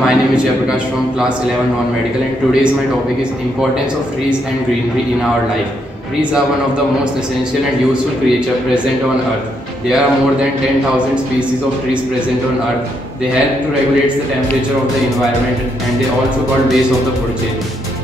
my name is Jaiprakash from class 11 non-medical and today's my topic is importance of trees and greenery in our life. Trees are one of the most essential and useful creatures present on earth. There are more than 10,000 species of trees present on earth. They help to regulate the temperature of the environment and they also called base of the food chain.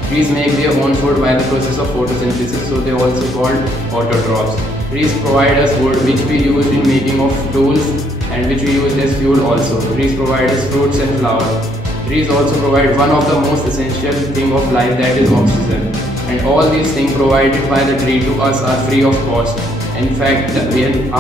Trees make their own food by the process of photosynthesis so they also called autotrophs. Trees provide us wood which we use in making of tools and which we use as fuel also. Trees provide us fruits and flowers. Trees also provide one of the most essential thing of life that is oxygen. And all these things provided by the tree to us are free of cost. In fact, when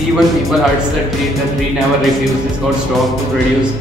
even people hurts the tree, the tree never refuses or stops to produce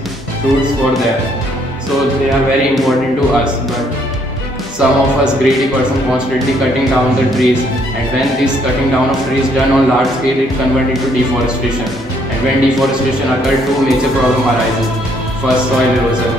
fruits for them. So they are very important to us. But some of us greedy person constantly cutting down the trees and when this cutting down of trees done on large scale it convert into deforestation and when deforestation occurs, two major problems arise. First, soil erosion.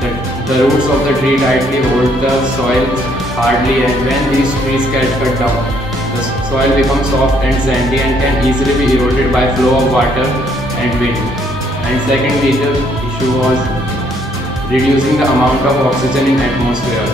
The, the roots of the tree tightly hold the soil hardly and when these trees get cut down, the soil becomes soft and sandy and can easily be eroded by flow of water and wind. And second major issue was reducing the amount of oxygen in atmosphere.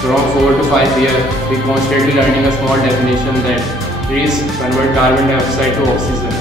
From 4 to 5 years, we constantly learning a small definition that trees convert carbon dioxide to oxygen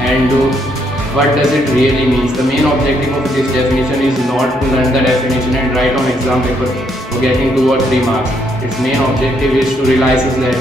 and what does it really mean? The main objective of this definition is not to learn the definition and write on exam paper for getting 2 or 3 marks. Its main objective is to realize that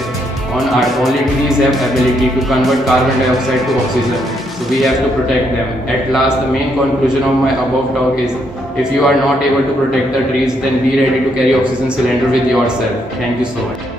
on Earth only trees have ability to convert carbon dioxide to oxygen. So we have to protect them. At last the main conclusion of my above talk is if you are not able to protect the trees then be ready to carry oxygen cylinder with yourself. Thank you so much.